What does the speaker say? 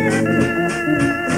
Música